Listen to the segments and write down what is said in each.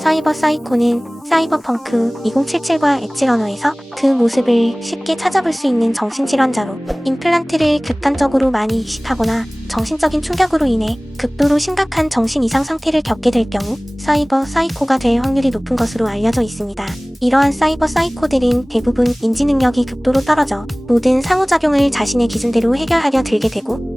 사이버 사이코는 사이버펑크 2077과 엣지 러너에서 그 모습을 쉽게 찾아볼 수 있는 정신질환자로 임플란트를 극단적으로 많이 이식하거나 정신적인 충격으로 인해 극도로 심각한 정신 이상 상태를 겪게 될 경우 사이버 사이코가 될 확률이 높은 것으로 알려져 있습니다. 이러한 사이버 사이코들은 대부분 인지 능력이 극도로 떨어져 모든 상호작용을 자신의 기준대로 해결하려 들게 되고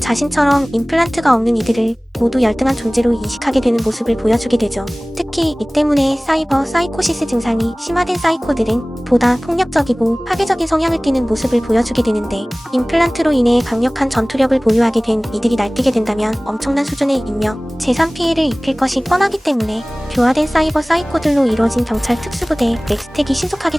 자신처럼 임플란트가 없는 이들을 모두 열등한 존재로 인식하게 되는 모습을 보여주게 되죠. 특히 이 때문에 사이버 사이코시스 증상이 심화된 사이코들은 보다 폭력적이고 파괴적인 성향을 띠는 모습을 보여주게 되는데 임플란트로 인해 강력한 전투력을 보유하게 된 이들이 날뛰게 된다면 엄청난 수준의 인명, 재산 피해를 입힐 것이 뻔하기 때문에 교화된 사이버 사이코들로 이루어진 경찰 특수부대 넥스텍이 신속하게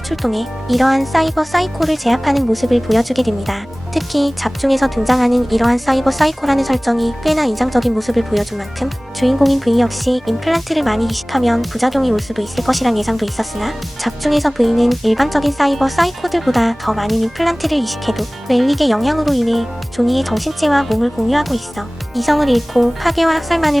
출동해 이러한 사이버 사이코를 제압하는 모습을 보여주게 됩니다. 특히 잡중에서 등장하는 이러한 사이버 사이코라는 설정이 꽤나 인상적인 모습을 보여준 만큼 주인공인 V 역시 임플란트를 많이 이식하면 부작용이 올 수도 있을 것이란 예상도 있었으나 잡중에서 V는 일반적인 사이버 사이코들보다 더 많은 임플란트를 이식해도 렐릭의 영향으로 인해 조니의 정신체와 몸을 공유하고 있어 이성을 잃고 파괴와 학살만을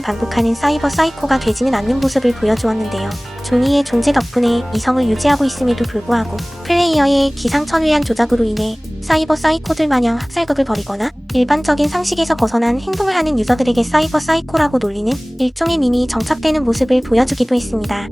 반복하는 사이버 사이코가 되지는 않는 모습을 보여주었는데요. 조니의 존재 덕분에 이성을 유지하고 있음에도 불구하고 플레이어의 기상천외한 조작으로 인해 사이버 사이코들 마냥 학살극을 벌이거나 일반적인 상식에서 벗어난 행동을 하는 유저들에게 사이버 사이코라고 놀리는 일종의 밈이 정착되는 모습을 보여주기도 했습니다.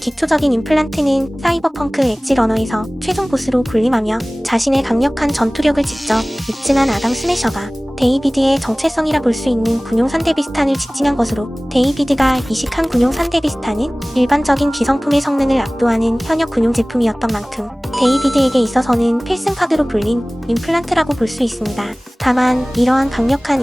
기초적인 임플란트는 사이버펑크 엣지 러너에서 최종 보스로 군림하며 자신의 강력한 전투력을 직접 입증한 아담 스매셔가 데이비드의 정체성이라 볼 수 있는 군용 산데비스탄을 직진한 것으로 데이비드가 이식한 군용 산데비스탄은 일반적인 기성품의 성능을 압도하는 현역 군용 제품이었던 만큼 데이비드에게 있어서는 필승 카드로 불린 임플란트라고 볼 수 있습니다. 다만 이러한 강력한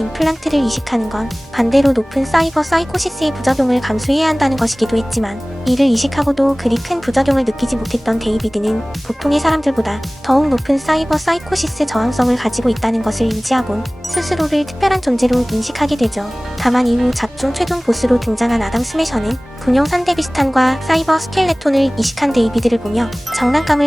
임플란트를 이식하는 건 반대로 높은 사이버 사이코시스의 부작용을 감수해야 한다는 것이기도 했지만 이를 이식하고도 그리 큰 부작용을 느끼지 못했던 데이비드는 보통의 사람들보다 더욱 높은 사이버 사이코시스 저항성을 가지고 있다는 것을 인지하곤 스스로를 특별한 존재로 인식하게 되죠. 다만 이후 작중 최종 보스로 등장한 아담 스매셔는 군용 산데비스탄과 사이버 스켈레톤을 이식한 데이비드를 보며 장난감을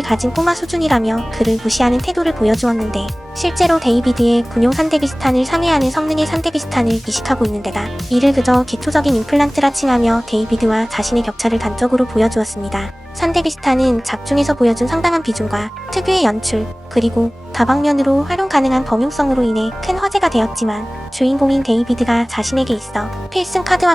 가진 꼬마 수준이라며 그를 무시하는 태도를 보여주었는데 실제로 데이비드의 군용 산데비스탄을 상회하는 성능의 산데비스탄을 이식하고 있는 데다 이를 그저 기초적인 임플란트라 칭하며 데이비드와 자신의 격차를 단적으로 보여주었습니다. 산데비스탄은 작중에서 보여준 상당한 비중과 특유의 연출, 그리고 다방면으로 활용 가능한 범용성으로 인해 큰 화제가 되었지만 주인공인 데이비드가 자신에게 있어 필승 카드와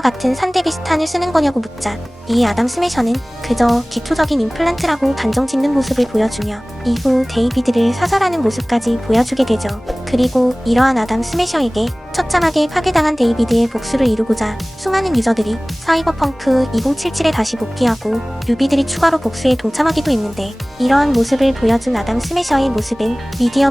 같은 산데비스탄을 쓰는 거냐고 묻자 이 아담 스매셔는 그저 기초적인 임플란트라고 단정 짓는 모습을 보여주며 이후 데이비드를 사살하는 모습까지 보여주게 되죠. 그리고 이러한 아담 스매셔에게 처참하게 파괴당한 데이비드의 복수를 이루고자 수많은 유저들이 사이버펑크 2077에 다시 복귀하고 유비들이 추가로 복수에 동참하기도 했는데 이러한 모습을 보여준 아담 스매셔의 모습은 미디어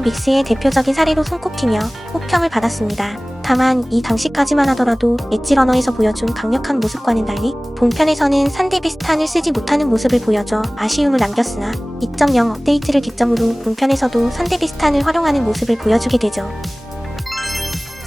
믹스의 대표적인 사례로 손꼽히며 호평을 받았습니다. 다만 이 당시까지만 하더라도 엣지러너에서 보여준 강력한 모습과는 달리 본편에서는 산데비스탄을 쓰지 못하는 모습을 보여줘 아쉬움을 남겼으나 2.0 업데이트를 기점으로 본편에서도 산데비스탄을 활용하는 모습을 보여주게 되죠.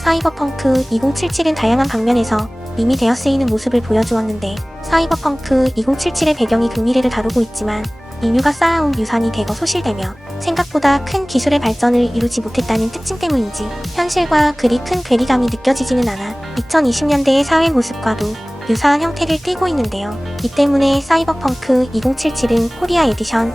사이버펑크 2077은 다양한 방면에서 이미 되어 쓰이는 모습을 보여주었는데 사이버펑크 2077의 배경이 금미래를 다루고 있지만 인류가 쌓아온 유산이 대거 소실되며 생각보다 큰 기술의 발전을 이루지 못했다는 특징 때문인지 현실과 그리 큰 괴리감이 느껴지지는 않아 2020년대의 사회 모습과도 유사한 형태를 띠고 있는데요. 이 때문에 사이버펑크 2077은 코리아 에디션,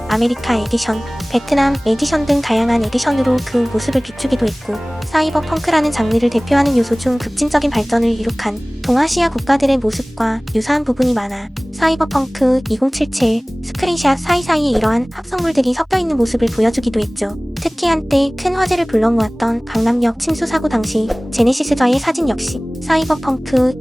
아메리카 에디션, 베트남 에디션 등 다양한 에디션으로 그 모습을 비추기도 했고 사이버펑크라는 장르를 대표하는 요소 중 급진적인 발전을 이룩한 동아시아 국가들의 모습과 유사한 부분이 많아 사이버펑크 2077 스크린샷 사이사이에 이러한 합성물들이 섞여 있는 모습을 보여주기도 했죠. 특히 한때 큰 화제를 불러모았던 강남역 침수 사고 당시 제네시스저의 사진 역시 사이버펑크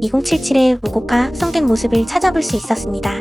2077의 로고가 합성된 모습을 찾아볼 수 있었습니다.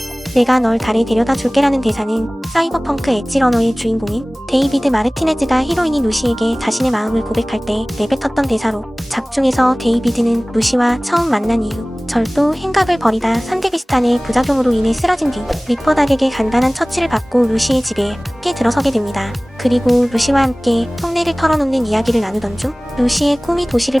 내가 널 달에 데려다 줄게라는 대사는 사이버펑크 엣지러너의 주인공인 데이비드 마르티네즈가 히로인인 루시에게 자신의 마음을 고백할 때 내뱉었던 대사로 작중에서 데이비드는 루시와 처음 만난 이후 절도 행각을 벌이다 산데비스탄의 부작용으로 인해 쓰러진 뒤 리퍼닥에게 간단한 처치를 받고 루시의 집에 함께 들어서게 됩니다. 그리고 루시와 함께 속내를 털어놓는 이야기를 나누던 중 루시의 꿈이 도시를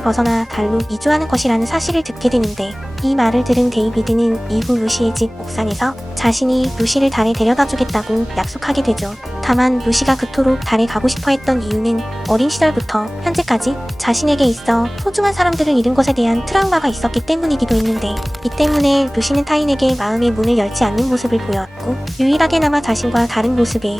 벗어나 달로 이주하는 것이라는 사실을 듣게 되는데 이 말을 들은 데이비드는 이후 루시의 집 옥상에서 자신이 루시를 달에 데려다 주겠다고 약속하게 되죠. 다만 루시가 그토록 달에 가고 싶어 했던 이유는 어린 시절부터 현재까지 자신에게 있어 소중한 사람들을 잃은 것에 대한 트라우마가 있었기 때문이기도 했는데 이 때문에 루시는 타인에게 마음의 문을 열지 않는 모습을 보여왔고 유일하게나마 자신과 다른 모습에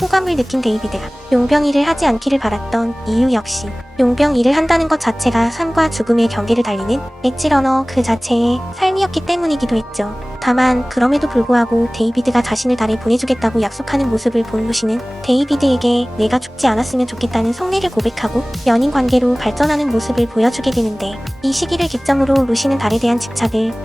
호감을 느낀 데이비드가 용병 일을 하지 않기를 바랐던 이유 역시 용병 일을 한다는 것 자체가 삶과 죽음의 경계를 달리는 엣지 러너 그 자체의 삶이었기 때문이기도 했죠. 다만 그럼에도 불구하고 데이비드가 자신을 달에 보내주겠다고 약속하는 모습을 본 루시는 데이비드에게 내가 죽지 않았으면 좋겠다는 성례를 고백하고 연인 관계로 발전하는 모습을 보여주게 되는데 이 시기를 기점으로 루시는 달에 대한 집착을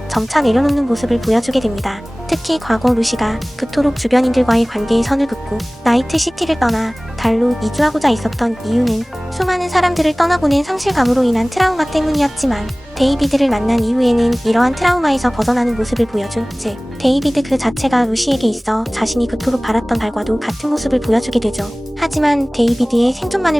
점차 내려놓는 모습을 보여주게 됩니다. 특히 과거 루시가 그토록 주변인들과의 관계에 선을 긋고 나이트 시티를 떠나 달로 이주하고자 있었던 이유는 수많은 사람들을 떠나보낸 상실감으로 인한 트라우마 때문이었지만 데이비드를 만난 이후에는 이러한 트라우마에서 벗어나는 모습을 보여준 즉 데이비드 그 자체가 루시에게 있어 자신이 그토록 바랐던 달과도 같은 모습을 보여주게 되죠. 하지만 데이비드의 생존만을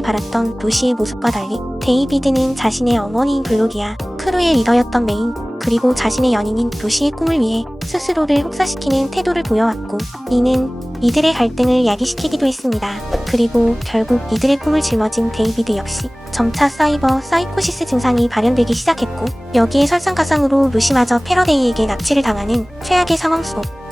바랐던 루시의 모습과 달리 데이비드는 자신의 어머니인 블로리아, 크루의 리더였던 메인, 그리고 자신의 연인인 루시의 꿈을 위해 스스로를 혹사시키는 태도를 보여왔고 이는 이들의 갈등을 야기시키기도 했습니다. 그리고 결국 이들의 꿈을 짊어진 데이비드 역시 점차 사이버 사이코시스 증상이 발현되기 시작했고 여기에 설상가상으로 루시마저 패러데이에게 납치를 당하는 최악의 상황 속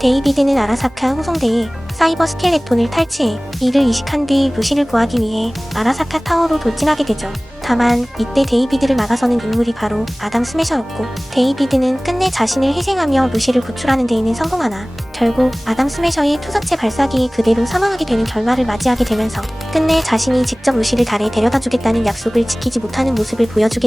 데이비드는 아라사카 후송대에 사이버 스켈레톤을 탈취해 이를 이식한 뒤 루시를 구하기 위해 아라사카 타워로 돌진하게 되죠. 다만 이때 데이비드를 막아서는 인물이 바로 아담 스매셔였고 데이비드는 끝내 자신을 희생하며 루시를 구출하는 데에는 성공하나 결국 아담 스매셔의 투사체 발사기에 그대로 사망하게 되는 결말을 맞이하게 되면서 끝내 자신이 직접 루시를 달에 데려다 주겠다는 약속을 지키지 못하는 모습을 보여주게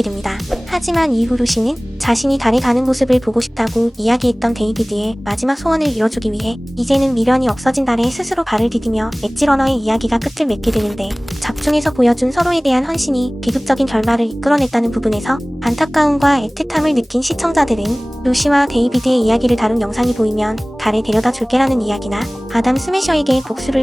됩니다. 하지만 이후 루시는 자신이 달에 가는 모습을 보고 싶다고 이야기했던 데이비드의 마지막 소원을 이뤄주기 위해 이제는 미련이 없어진 달에 스스로 발을 디디며 엣지러너의 이야기가 끝을 맺게 되는데 작중에서 보여준 서로에 대한 헌신이 비극적인 결말을 이끌어냈다는 부분에서 안타까움과 애틋함을 느낀 시청자들은 루시와 데이비드의 이야기를 다룬 영상이 보이면 달에 데려다 줄게라는 이야기나 아담 스매셔에게 복수를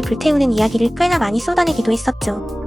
불태우는 이야기를 꽤나 많이 쏟아내기도 했었죠.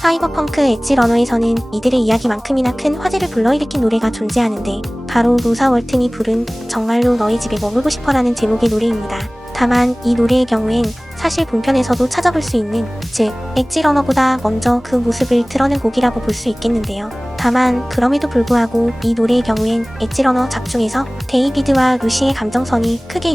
사이버펑크 엣지 러너에서는 이들의 이야기만큼이나 큰 화제를 불러일으킨 노래가 존재하는데 바로 로사 월튼이 부른 정말로 너희 집에 머물고 싶어라는 제목의 노래입니다. 다만 이 노래의 경우엔 사실 본편에서도 찾아볼 수 있는 즉 엣지 러너보다 먼저 그 모습을 드러낸 곡이라고 볼 수 있겠는데요. 다만 그럼에도 불구하고 이 노래의 경우엔 엣지 러너 작중에서 데이비드와 루시의 감정선이 크게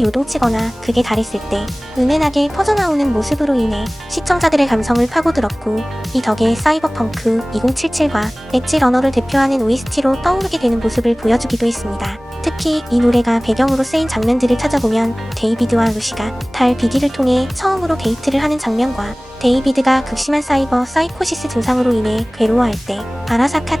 요동치거나 극에 달했을 때 은은하게 퍼져나오는 모습으로 인해 시청자들의 감성을 파고들었고 이 덕에 사이버펑크 2077과 엣지 러너를 대표하는 OST로 떠오르게 되는 모습을 보여주기도 했습니다. 특히 이 노래가 배경으로 쓰인 장면들을 찾아보면 데이비드와 루시가 달 비디를 통해 처음으로 데이트를 하는 장면과 데이비드가 극심한 사이버 사이코시스 증상으로 인해 괴로워할 때 아라사카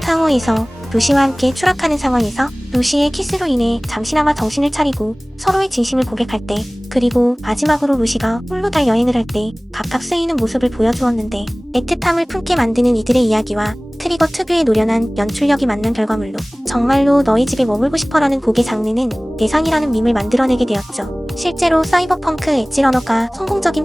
타워에서 루시와 함께 추락하는 상황에서 루시의 키스로 인해 잠시나마 정신을 차리고 서로의 진심을 고백할 때 그리고 마지막으로 루시가 홀로 달 여행을 할 때 각각 쓰이는 모습을 보여주었는데 애틋함을 품게 만드는 이들의 이야기와 트리거 특유의 노련한 연출력이 만난 결과물로 정말로 너희 집에 머물고 싶어라는 곡의 장르는 내상이라는 밈을 만들어내게 되었죠. 실제로 사이버펑크 엣지러너가 성공적인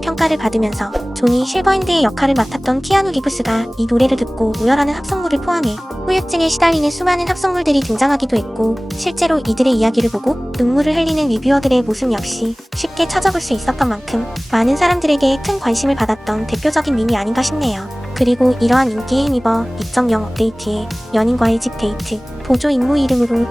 평가를 받으면서 조니 실버핸드의 역할을 맡았던 키아누 리브스가 이 노래를 듣고 우열하는 합성물을 포함해 후유증에 시달리는 수많은 합성물들이 등장하기도 했고 실제로 이들의 이야기를 보고 눈물을 흘리는 리뷰어들의 모습 역시 쉽게 찾아볼 수 있었던 만큼 많은 사람들에게 큰 관심을 받았던 대표적인 밈이 아닌가 싶네요. 그리고 이러한 인기에 힘입어 2.0 업데이트에 연인과의 집 데이트, 보조 임무 이름으로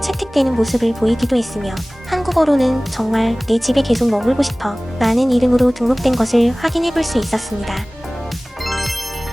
채택되는 모습을 보이기도 했으며 한국어로는 정말 내 집에 계속 머물고 싶어 라는 이름으로 등록된 것을 확인해 볼 수 있었습니다.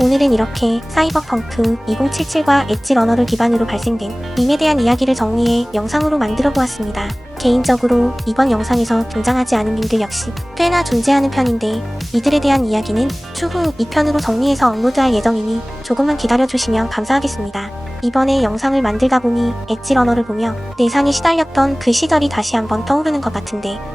오늘은 이렇게 사이버펑크 2077과 엣지 러너를 기반으로 발생된 밈에 대한 이야기를 정리해 영상으로 만들어 보았습니다. 개인적으로 이번 영상에서 등장하지 않은 밈들 역시 꽤나 존재하는 편인데 이들에 대한 이야기는 추후 2편으로 정리해서 업로드할 예정이니 조금만 기다려주시면 감사하겠습니다. 이번에 영상을 만들다 보니 엣지 러너를 보며 내상에 시달렸던 그 시절이 다시 한번 떠오르는 것 같은데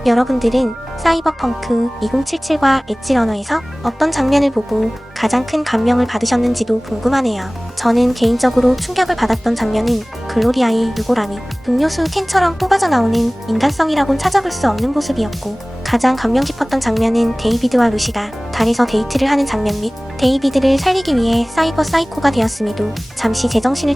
여러분들은 사이버펑크 2077과 엣지 러너에서 어떤 장면을 보고 가장 큰 감명을 받으셨는지도 궁금하네요. 저는 개인적으로 충격을 받았던 장면은 글로리아의 유골함이 음료수 캔처럼 뽑아져 나오는 인간성이라곤 찾아볼 수 없는 모습이었고 가장 감명 깊었던 장면은 데이비드와 루시가 달에서 데이트를 하는 장면 및 데이비드를 살리기 위해 사이버 사이코가 되었음에도 잠시 제정신을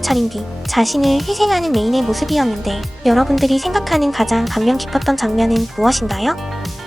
차린 뒤 자신을 희생하는 메인의 모습이었는데 여러분들이 생각하는 가장 감명 깊었던 장면은 무엇인가요?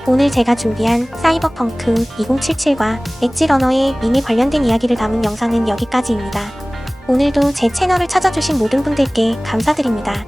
오늘 제가 준비한 사이버펑크 2077과 엣지러너의 밈에 관련된 이야기를 담은 영상은 여기까지입니다. 오늘도 제 채널을 찾아주신 모든 분들께 감사드립니다.